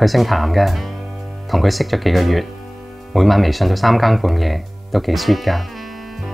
佢姓譚嘅，同佢識咗幾個月，每晚微信到三更半夜，都幾 sweet 㗎。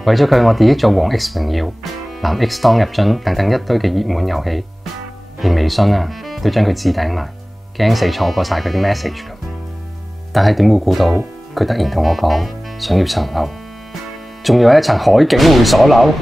為咗佢，我跌咗《王 X 榮耀》、《男 X 當入樽》等等一堆嘅熱門遊戲，連微信啊都將佢置頂埋，驚死錯過晒佢啲 message 咁。但係點會估到佢突然同我講想要層樓，仲要係一層海景會所樓。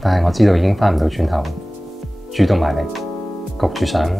但係我知道已經翻唔到轉頭，煮到埋嚟，焗住上。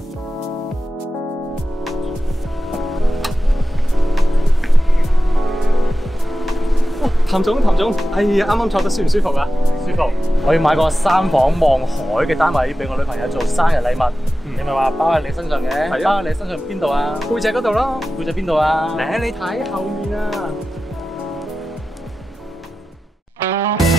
譚總，譚總，哎呀，啱啱坐得舒唔舒服啊？舒服。我要買個三房望海嘅單位俾我女朋友做生日禮物。你咪話包喺你身上嘅？啊包喺你身上邊度啊？背脊嗰度咯。背脊邊度啊？嚟，你睇後面啊！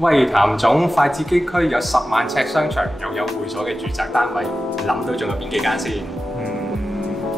喂，譚總，筷子基區有十萬尺商場，又有會所嘅住宅單位，諗到仲有邊幾間先？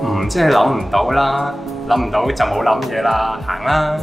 嗯，即係諗唔到啦，諗唔到就冇諗嘢啦，行啦！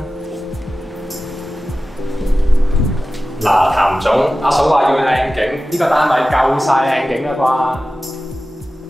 嗱，譚總，阿嫂話要靚景，呢、個單位夠晒靚景啦啩？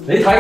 你睇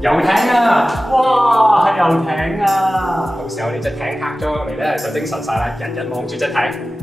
遊艇啊！哇，係遊艇啊！到時候你隻艇泊咗落嚟咧，就精神晒啦，日日望住隻艇，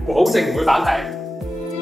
保證唔會反艇。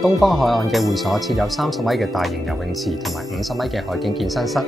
東方海岸嘅會所設有三十米嘅大型游泳池同埋五十米嘅海景健身室，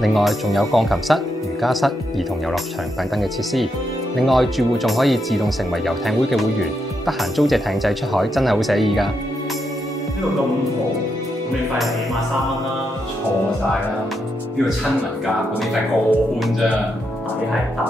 另外仲有鋼琴室、瑜伽室、兒童遊樂場等等嘅設施。另外住户仲可以自動成為遊艇會嘅會員，得閒租隻艇仔出海，真係好寫意㗎。呢度咁好，咁你費起碼三蚊啦。錯晒啦！呢度親民價，管理費個半啫。抵係大，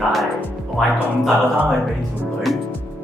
但係我買咁大個單位俾條女，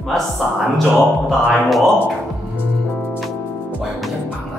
萬一散咗，我大鑊。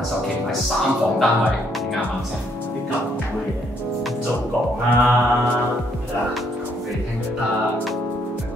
首期買三房單位，你啱唔啱先？啲咁嘅嘢，早講啦。係啦，講俾你聽就得，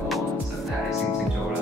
不過就睇下你識唔識租啦。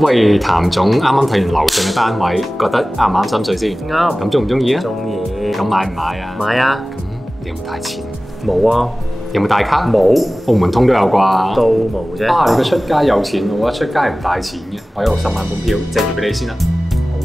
喂，譚總，啱啱睇完樓上嘅單位，覺得啱唔啱心水先？啱。咁中唔中意啊？中意。咁買唔買啊？買啊？咁你有冇帶錢？冇啊。有冇帶卡？冇。澳門通都有啩？都冇啫。啊！你個出街有錢喎，出街唔帶錢嘅，我有十萬本票借住俾你先啦。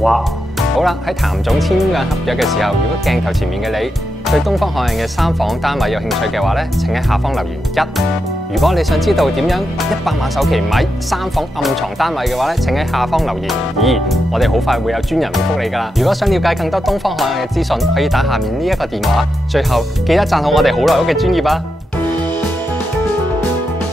好啊。好啦，喺譚總簽緊合約嘅時候，如果鏡頭前面嘅你對東方海岸嘅三房單位有興趣嘅話咧，請喺下方留言一。如果你想知道點樣一百萬首期買三房暗藏單位嘅話咧，請喺下方留言二。我哋好快會有專人回覆你噶啦。如果想了解更多東方海岸嘅資訊，可以打下面呢一個電話。最後記得讚好我哋好耐屋嘅專業啊！